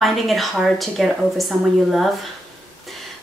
Finding it hard to get over someone you love?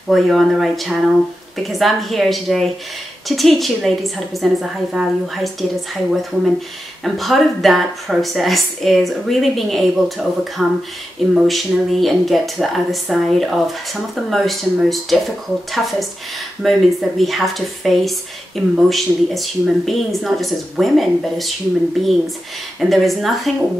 Well, you're on the right channel because I'm here today to teach you ladies how to present as a high value, high status, high worth woman. And part of that process is really being able to overcome emotionally and get to the other side of some of the most and most difficult, toughest moments that we have to face emotionally as human beings, not just as women, but as human beings. And there is nothing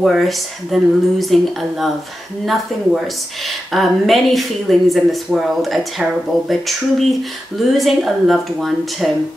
worse than losing a love. Nothing worse. Uh, many feelings in this world are terrible, but truly losing a loved one to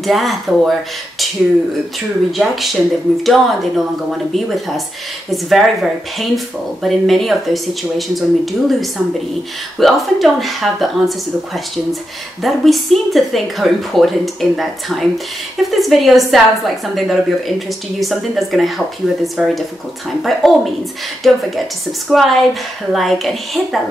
death or to through rejection they've moved on they no longer want to be with us it's very very painful. But in many of those situations when we do lose somebody we often don't have the answers to the questions that we seem to think are important in that time. If this video sounds like something that'll be of interest to you something that's going to help you at this very difficult time by all means don't forget to subscribe like and hit that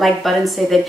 like button so that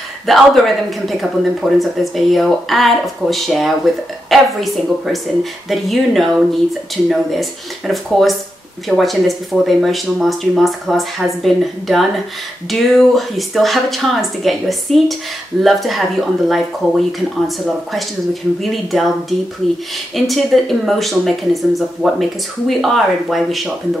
the algorithm can pick up on the importance of this video and of course share with every single person that you know needs to know this. And of course, if you're watching this before the emotional mastery masterclass has been done do you still have a chance to get your seat love to have you on the live call where you can answer a lot of questions we can really delve deeply into the emotional mechanisms of what make us who we are and why we show up in the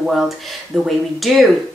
world the way we do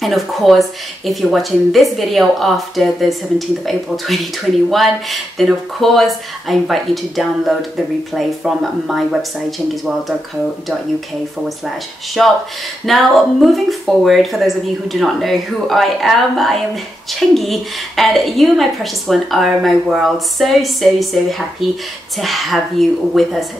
and of course, if you're watching this video after the 17th of April 2021, then of course, I invite you to download the replay from my website, chengisworld.co.uk forward slash shop. Now, moving forward, for those of you who do not know who I am, I am Chengi, and you, my precious one, are my world. So, so, so happy to have you with us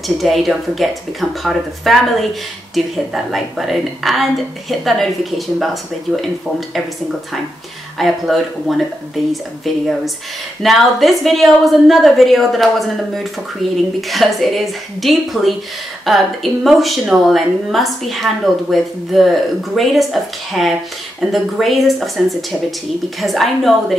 today. Don't forget to become part of the family do hit that like button and hit that notification bell so that you're informed every single time I upload one of these videos. Now this video was another video that I wasn't in the mood for creating because it is deeply um, emotional and must be handled with the greatest of care and the greatest of sensitivity because I know that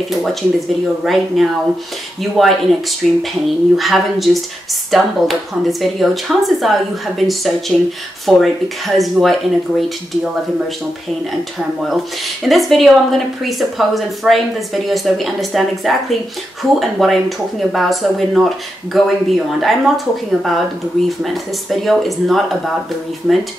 if you're watching this video right now, you are in extreme pain. You haven't just stumbled upon this video. Chances are you have been searching for it because you are in a great deal of emotional pain and turmoil. In this video, I'm going to presuppose and frame this video so that we understand exactly who and what I'm talking about so that we're not going beyond. I'm not talking about bereavement. This video is not about bereavement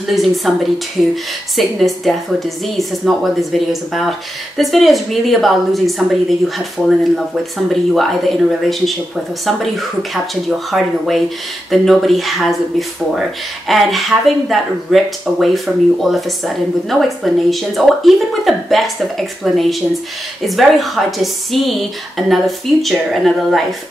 losing somebody to sickness, death, or disease is not what this video is about. This video is really about losing somebody that you had fallen in love with, somebody you were either in a relationship with, or somebody who captured your heart in a way that nobody has it before. And having that ripped away from you all of a sudden with no explanations, or even with the best of explanations, is very hard to see another future, another life,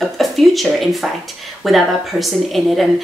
a future, in fact, without that person in it. And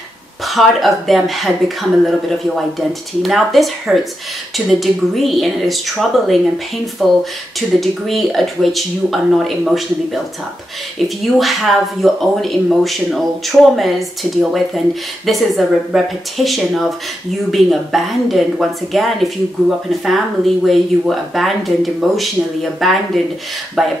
part of them had become a little bit of your identity. Now, this hurts to the degree, and it is troubling and painful to the degree at which you are not emotionally built up. If you have your own emotional traumas to deal with, and this is a re repetition of you being abandoned once again, if you grew up in a family where you were abandoned emotionally, abandoned by a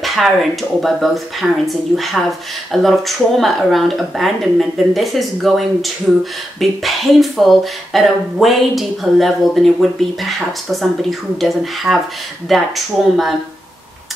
parent or by both parents, and you have a lot of trauma around abandonment, then this is going to be painful at a way deeper level than it would be perhaps for somebody who doesn't have that trauma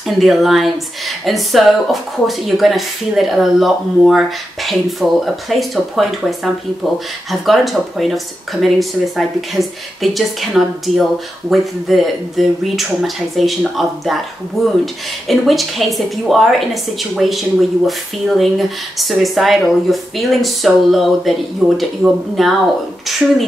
in their lives. And so of course you're going to feel it at a lot more painful. A place to a point where some people have gotten to a point of committing suicide because they just cannot deal with the the re-traumatization of that wound. In which case if you are in a situation where you are feeling suicidal you're feeling so low that you're you're now truly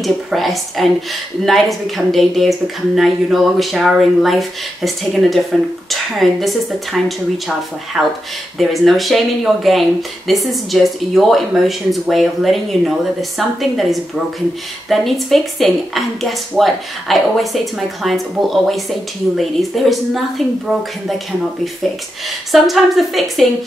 depressed and night has become day day has become night you're no longer showering life has taken a different turn, this is the time to reach out for help. There is no shame in your game. This is just your emotions way of letting you know that there's something that is broken that needs fixing. And guess what? I always say to my clients, will always say to you ladies, there is nothing broken that cannot be fixed. Sometimes the fixing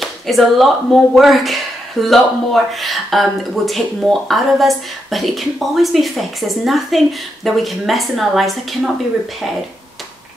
is a lot more work a lot more um, will take more out of us but it can always be fixed there's nothing that we can mess in our lives that cannot be repaired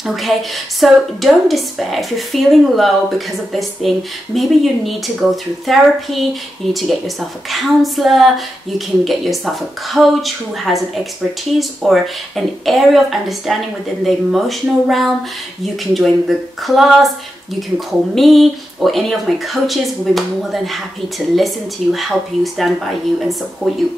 Okay, so don't despair. If you're feeling low because of this thing, maybe you need to go through therapy, you need to get yourself a counselor, you can get yourself a coach who has an expertise or an area of understanding within the emotional realm. You can join the class, you can call me or any of my coaches. We'll be more than happy to listen to you, help you, stand by you, and support you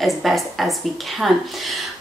as best as we can.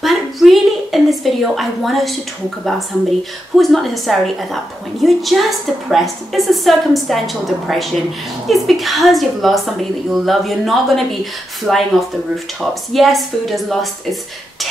But really, in this video, I want us to talk about somebody who is not necessarily at that point. You're just depressed. It's a circumstantial depression. It's because you've lost somebody that you love. You're not going to be flying off the rooftops. Yes, food has lost its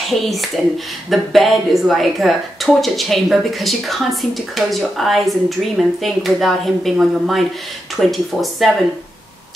taste and the bed is like a torture chamber because you can't seem to close your eyes and dream and think without him being on your mind 24 7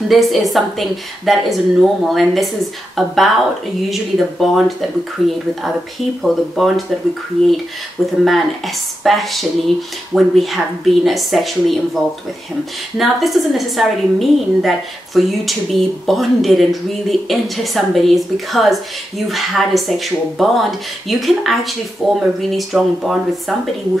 this is something that is normal and this is about usually the bond that we create with other people the bond that we create with a man especially when we have been sexually involved with him. Now this doesn't necessarily mean that for you to be bonded and really into somebody is because you've had a sexual bond. You can actually form a really strong bond with somebody who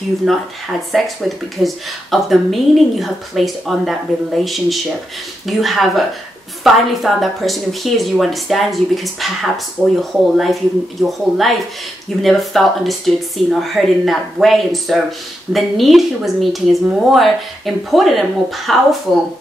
you've not had sex with because of the meaning you have placed on that relationship. You have uh, finally found that person who hears you understands you because perhaps all your whole life you your whole life you've never felt understood seen or heard in that way. And so the need he was meeting is more important and more powerful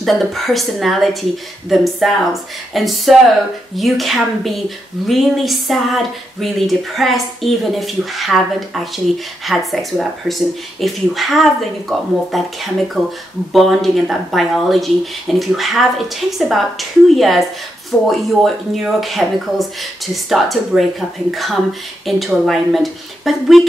than the personality themselves. And so you can be really sad, really depressed, even if you haven't actually had sex with that person. If you have, then you've got more of that chemical bonding and that biology. And if you have, it takes about two years for your neurochemicals to start to break up and come into alignment. But we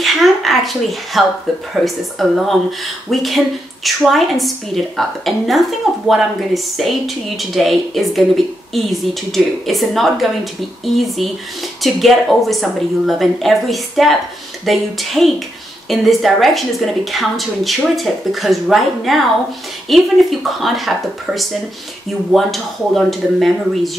can actually help the process along. We can try and speed it up. And nothing of what I'm going to say to you today is going to be easy to do. It's not going to be easy to get over somebody you love. And every step that you take in this direction is going to be counterintuitive because right now, even if you can't have the person, you want to hold on to the memories,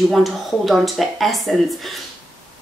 you want to hold on to the essence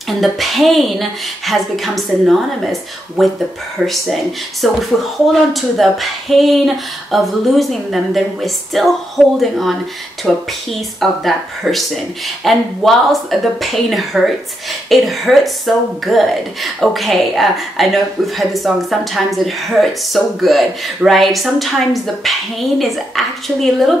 and the pain has become synonymous with the person. So if we hold on to the pain of losing them, then we're still holding on to a piece of that person. And whilst the pain hurts, it hurts so good. Okay, uh, I know we've heard the song, sometimes it hurts so good, right? Sometimes the pain is actually a little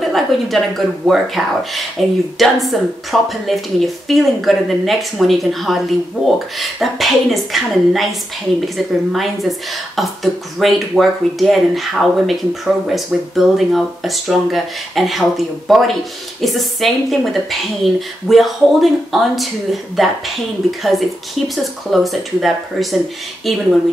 bit like when you've done a good workout and you've done some proper lifting and you're feeling good and the next one you can hardly walk. That pain is kind of nice pain because it reminds us of the great work we did and how we're making progress with building up a stronger and healthier body. It's the same thing with the pain. We're holding on to that pain because it keeps us closer to that person even when we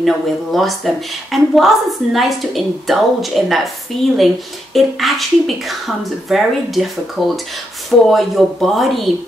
know we've lost them. And whilst it's nice to indulge in that feeling, it actually becomes very difficult for your body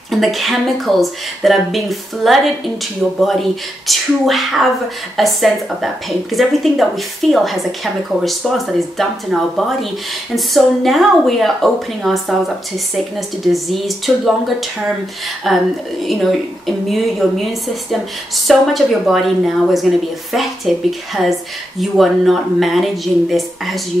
and the chemicals that are being flooded into your body to have a sense of that pain. Because everything that we feel has a chemical response that is dumped in our body. And so now we are opening ourselves up to sickness to disease to longer term um, you know immune your immune system. So much of your body now is going to be affected because you are not managing this as you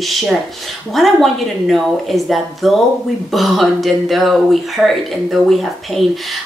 should. What I want you to know is that though we bond and though we hurt and though we have pain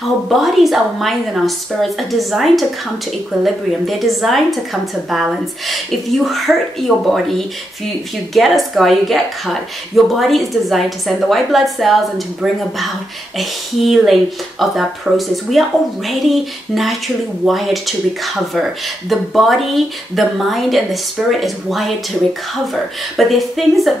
Our bodies, our minds, and our spirits are designed to come to equilibrium. They're designed to come to balance. If you hurt your body, if you, if you get a scar, you get cut, your body is designed to send the white blood cells and to bring about a healing of that process. We are already naturally wired to recover. The body, the mind, and the spirit is wired to recover. But there are things that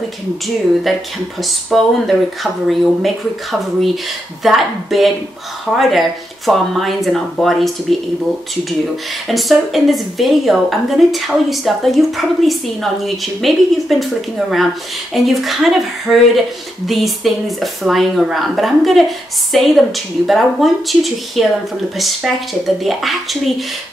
we can do that can postpone the recovery or make recovery that bit harder for our minds and our bodies to be able to do. And so in this video, I'm going to tell you stuff that you've probably seen on YouTube. Maybe you've been flicking around and you've kind of heard these things flying around, but I'm going to say them to you, but I want you to hear them from the perspective that they're actually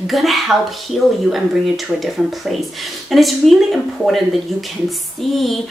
going to help heal you and bring you to a different place. And it's really important that you can see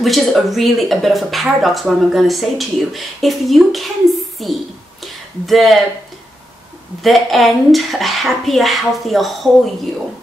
which is a really a bit of a paradox what I'm going to say to you. If you can see the the end, a happier, healthier, whole you,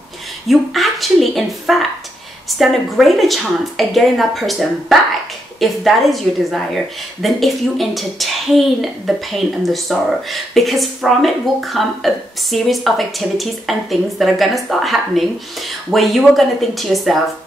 you actually, in fact, stand a greater chance at getting that person back if that is your desire, than if you entertain the pain and the sorrow. Because from it will come a series of activities and things that are going to start happening where you are going to think to yourself,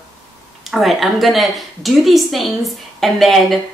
all right, I'm going to do these things and then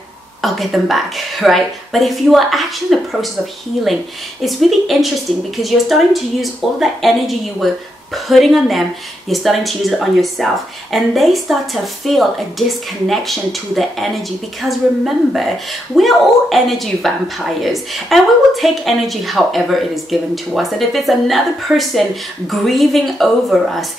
I'll get them back, right? But if you are actually in the process of healing, it's really interesting because you're starting to use all that energy you were putting on them, you're starting to use it on yourself. And they start to feel a disconnection to the energy because remember, we're all energy vampires and we will take energy however it is given to us. And if it's another person grieving over us,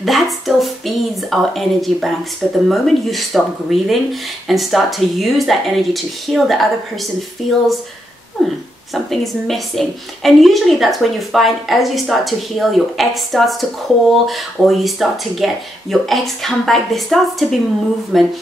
that still feeds our energy banks. But the moment you stop grieving and start to use that energy to heal, the other person feels, hmm, something is missing. And usually that's when you find as you start to heal your ex starts to call or you start to get your ex come back there starts to be movement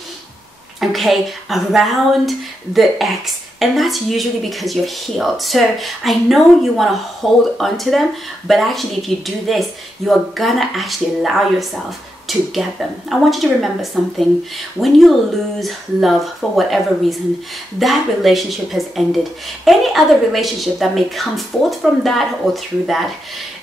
okay around the ex. And that's usually because you're healed. So i know you want to hold on to them but actually if you do this you are gonna actually allow yourself to get them. I want you to remember something. When you lose love for whatever reason, that relationship has ended. Any other relationship that may come forth from that or through that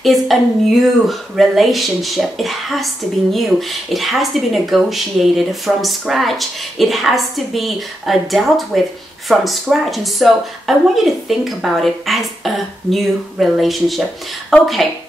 is a new relationship. It has to be new. It has to be negotiated from scratch. It has to be uh, dealt with from scratch. And so I want you to think about it as a new relationship. Okay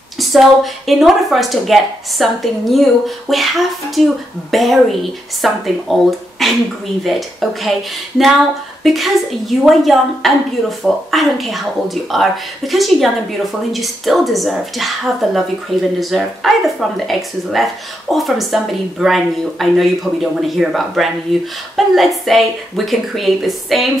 so, in order for us to get something new, we have to bury something old and grieve it, okay? Now, because you are young and beautiful, I don't care how old you are, because you're young and beautiful and you still deserve to have the love you crave and deserve, either from the ex who's left or from somebody brand new. I know you probably don't want to hear about brand new, but let's say we can create the same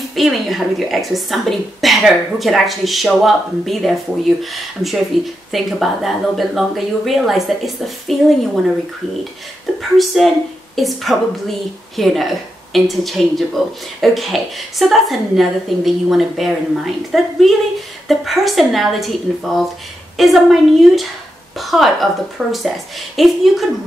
feeling you had with your ex with somebody better who can actually show up and be there for you. I'm sure if you think about that a little bit longer, you'll realize that it's the feeling you want to recreate. The person is probably, you know, interchangeable. Okay, so that's another thing that you want to bear in mind that really the personality involved is a minute part of the process. If you could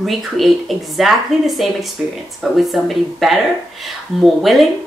recreate exactly the same experience but with somebody better, more willing,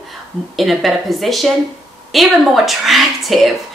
in a better position, even more attractive,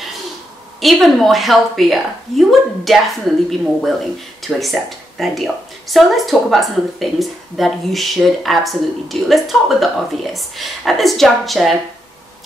even more healthier, you would definitely be more willing to accept that deal. So let's talk about some of the things that you should absolutely do. Let's talk with the obvious. At this juncture,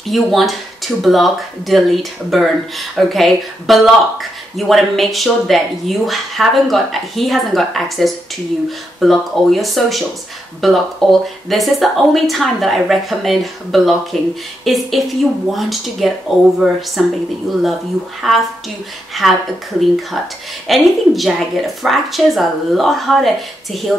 you want to block, delete, burn, okay? Block you want to make sure that you haven't got he hasn't got access to you. Block all your socials. Block all this is the only time that i recommend blocking is if you want to get over somebody that you love you have to have a clean cut. Anything jagged fractures are a lot harder to heal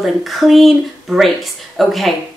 than clean breaks okay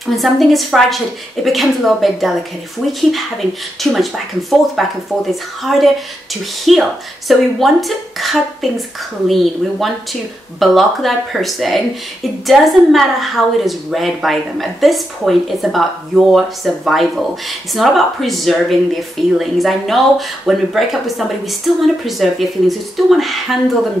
when something is fractured, it becomes a little bit delicate. If we keep having too much back and forth, back and forth, it's harder to heal. So we want to cut things clean. We want to block that person. It doesn't matter how it is read by them. At this point, it's about your survival. It's not about preserving their feelings. I know when we break up with somebody, we still want to preserve their feelings. We still want to handle them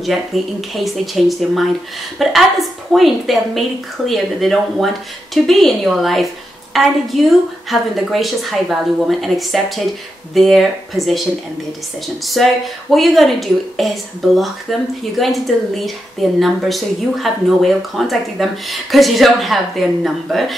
gently in case they change their mind. But at this point, they have made it clear that they don't want to be in your life and you have been the gracious high value woman and accepted their position and their decision so what you're going to do is block them you're going to delete their number so you have no way of contacting them because you don't have their number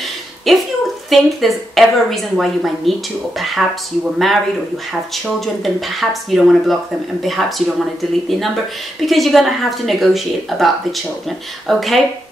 if you think there's ever a reason why you might need to, or perhaps you were married or you have children, then perhaps you don't want to block them and perhaps you don't want to delete their number because you're going to have to negotiate about the children. Okay?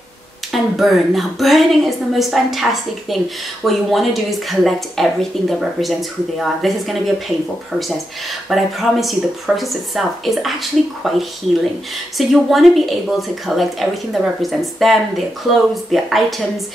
And burn. Now, burning is the most fantastic thing. What you want to do is collect everything that represents who they are. This is going to be a painful process, but I promise you the process itself is actually quite healing. So you want to be able to collect everything that represents them, their clothes, their items,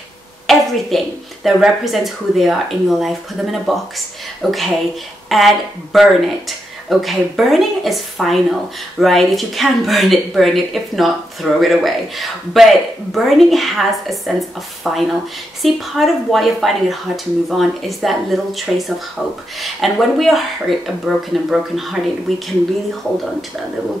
everything that represents who they are in your life. Put them in a box, okay, and burn it okay burning is final right? If you can burn it burn it. If not throw it away. But burning has a sense of final. See part of why you're finding it hard to move on is that little trace of hope. And when we are hurt and broken and broken hearted we can really hold on to that little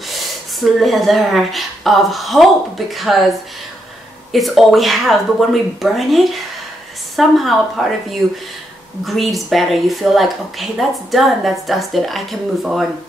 slither of hope because it's all we have. But when we burn it, somehow a part of you grieves better. You feel like, okay, that's done, that's dusted, I can move on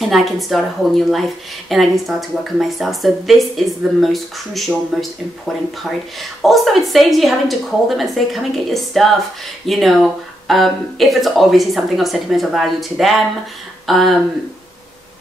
and I can start a whole new life and I can start to work on myself. So this is the most crucial, most important part. Also, it saves you having to call them and say, come and get your stuff, you know, um, if it's obviously something of sentimental value to them, um,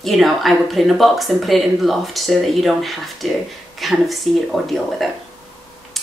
you know, I would put it in a box and put it in the loft so that you don't have to kind of see it or deal with it.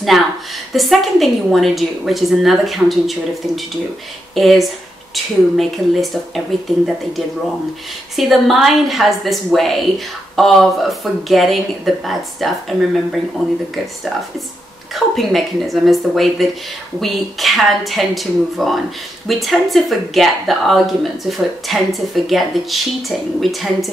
Now, the second thing you want to do, which is another counterintuitive thing to do, is to make a list of everything that they did wrong. See, the mind has this way of forgetting the bad stuff and remembering only the good stuff. It's coping mechanism is the way that we can tend to move on. We tend to forget the arguments, we tend to forget the cheating, we tend to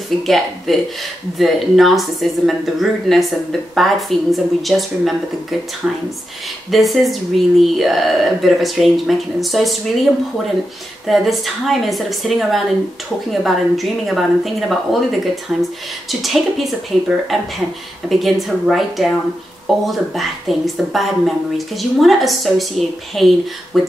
forget the, the narcissism and the rudeness and the bad feelings and we just remember the good times. This is really a, a bit of a strange mechanism. So it's really important that this time, instead of sitting around and talking about and dreaming about and thinking about all of the good times, to take a piece of paper and pen and begin to write down all the bad things, the bad memories, because you want to associate pain with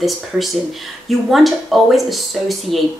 this person. You want to always associate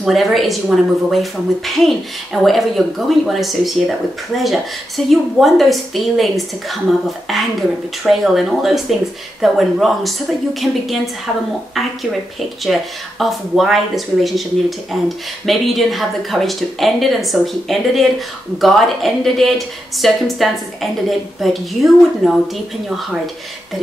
whatever it is you want to move away from with pain and wherever you're going you want to associate that with pleasure so you want those feelings to come up of anger and betrayal and all those things that went wrong so that you can begin to have a more accurate picture of why this relationship needed to end maybe you didn't have the courage to end it and so he ended it god ended it circumstances ended it but you would know deep in your heart that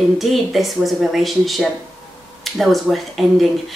indeed this was a relationship that was worth ending.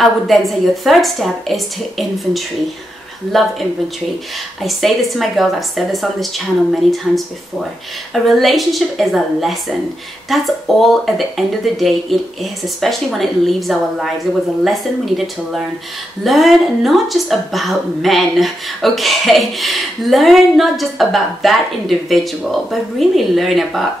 I would then say your third step is to inventory love inventory. I say this to my girls, I've said this on this channel many times before. A relationship is a lesson. That's all at the end of the day it is, especially when it leaves our lives. It was a lesson we needed to learn. Learn not just about men, okay? Learn not just about that individual, but really learn about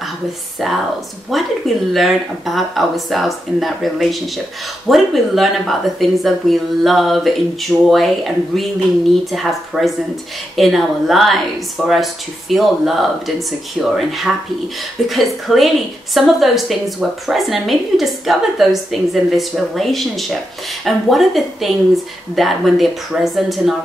ourselves. What did we learn about ourselves in that relationship? What did we learn about the things that we love, enjoy, and really need? Need to have present in our lives for us to feel loved and secure and happy. Because clearly some of those things were present and maybe you discovered those things in this relationship. And what are the things that when they're present in our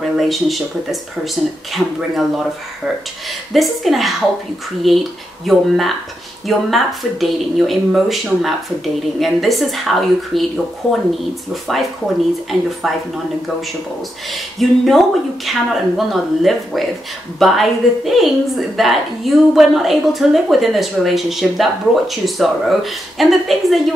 relationship with this person can bring a lot of hurt? This is going to help you create your map your map for dating, your emotional map for dating. And this is how you create your core needs, your five core needs, and your five non negotiables. You know what you cannot and will not live with by the things that you were not able to live with in this relationship that brought you sorrow. And the things that you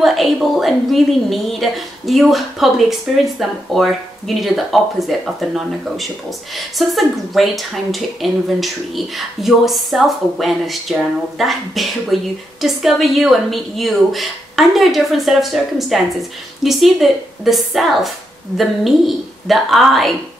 were able and really need, you probably experienced them or you needed the opposite of the non-negotiables. So it's a great time to inventory your self-awareness journal, that bit where you discover you and meet you under a different set of circumstances. You see the, the self, the me, the I,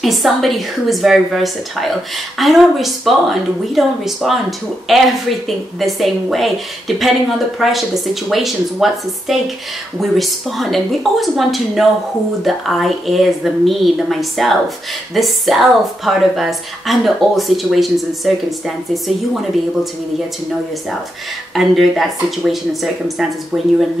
is somebody who is very versatile. I don't respond, we don't respond to everything the same way. Depending on the pressure, the situations, what's at stake, we respond. And we always want to know who the I is, the me, the myself, the self part of us under all situations and circumstances. So you want to be able to really get to know yourself under that situation and circumstances. When you're in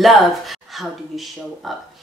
love, how do you show up?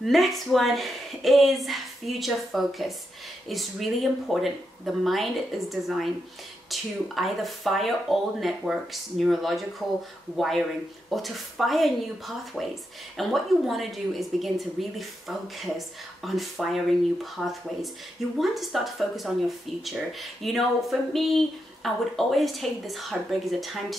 Next one is future focus. It's really important. The mind is designed to either fire old networks, neurological wiring, or to fire new pathways. And what you want to do is begin to really focus on firing new pathways. You want to start to focus on your future. You know, for me, I would always take this heartbreak as a time to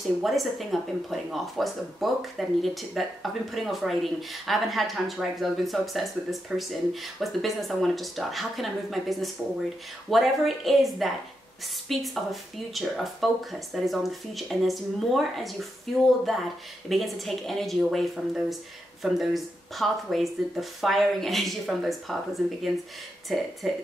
say, what is the thing I've been putting off? What's the book that needed to, that I've been putting off writing? I haven't had time to write because I've been so obsessed with this person. What's the business I wanted to start? How can I move my business forward? Whatever it is that speaks of a future, a focus that is on the future. And as more as you fuel that, it begins to take energy away from those from those pathways, the, the firing energy from those pathways and begins to, to,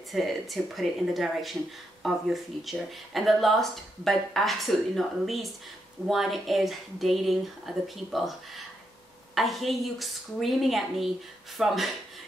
to, to put it in the direction of your future. And the last, but absolutely not least, one is dating other people. I hear you screaming at me from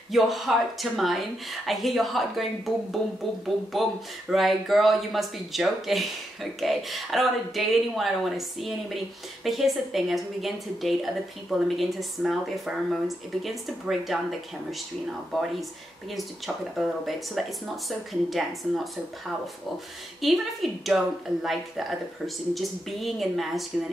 your heart to mine. I hear your heart going boom, boom, boom, boom, boom. Right, girl, you must be joking. okay. I don't want to date anyone. I don't want to see anybody. But here's the thing as we begin to date other people and begin to smell their pheromones, it begins to break down the chemistry in our bodies, begins to chop it up a little bit so that it's not so condensed and not so powerful. Even if you don't like the other person, just being in masculine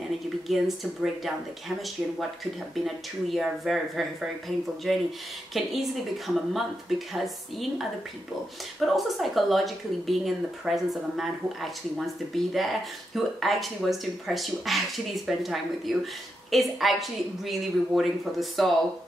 energy begins to break down the chemistry and what could have been a two year, very, very, very painful journey can easily become a month because seeing other people, but also psychologically being in the presence of a man who actually wants to be there, who actually wants to impress you, actually spend time with you, is actually really rewarding for the soul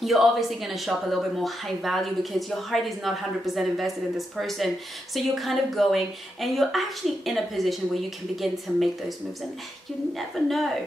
you're obviously going to shop a little bit more high value because your heart is not 100% invested in this person. So you're kind of going and you're actually in a position where you can begin to make those moves. And you never know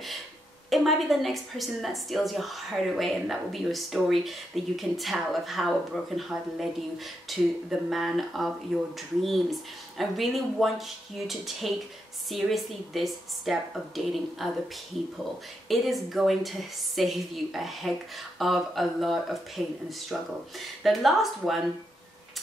it might be the next person that steals your heart away and that will be your story that you can tell of how a broken heart led you to the man of your dreams. I really want you to take seriously this step of dating other people. It is going to save you a heck of a lot of pain and struggle. The last one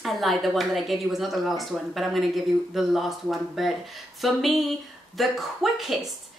I lied, the one that I gave you was not the last one, but I'm going to give you the last one. But for me, the quickest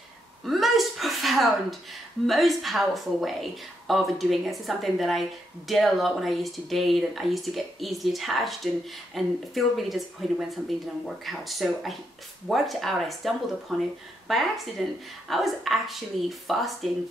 most profound, most powerful way of doing this is something that I did a lot when I used to date and I used to get easily attached and, and feel really disappointed when something didn't work out. So I worked out, I stumbled upon it by accident. I was actually fasting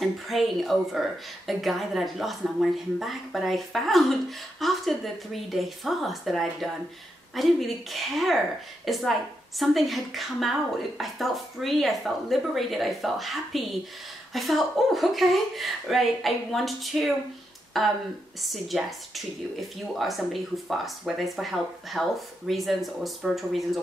and praying over a guy that I'd lost and I wanted him back. But I found after the three day fast that I'd done, I didn't really care. It's like something had come out. I felt free, I felt liberated, I felt happy. I felt, oh, okay, right? I want to um, suggest to you if you are somebody who fasts, whether it's for health, health reasons or spiritual reasons or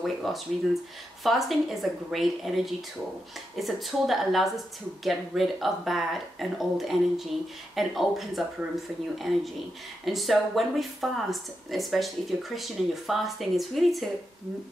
weight loss reasons, fasting is a great energy tool. It's a tool that allows us to get rid of bad and old energy and opens up room for new energy. And so when we fast, especially if you're Christian and you're fasting, it's really to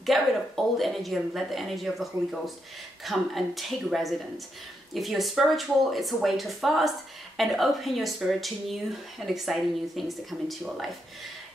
get rid of old energy and let the energy of the Holy Ghost come and take residence. If you're spiritual, it's a way to fast and open your spirit to new and exciting new things to come into your life.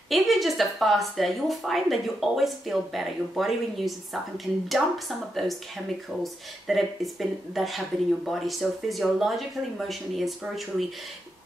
If you're just a faster, you'll find that you always feel better. Your body renews itself and can dump some of those chemicals that have been that have been in your body. So physiologically, emotionally, and spiritually,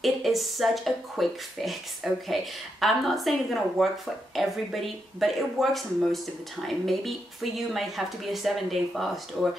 it is such a quick fix okay i'm not saying it's gonna work for everybody but it works most of the time maybe for you might have to be a seven day fast or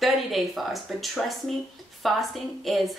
30 day fast but trust me fasting is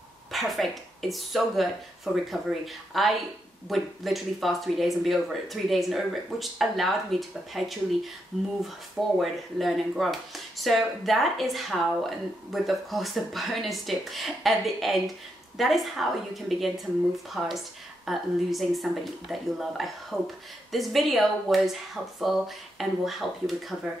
perfect. It's so good for recovery. I would literally fast three days and be over it, three days and over it, which allowed me to perpetually move forward, learn and grow. So that is how, and with of course the bonus tip at the end, that is how you can begin to move past uh, losing somebody that you love. I hope this video was helpful and will help you recover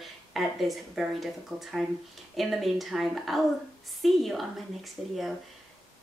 at this very difficult time. In the meantime, I'll see you on my next video.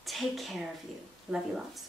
Take care of you. Love you lots.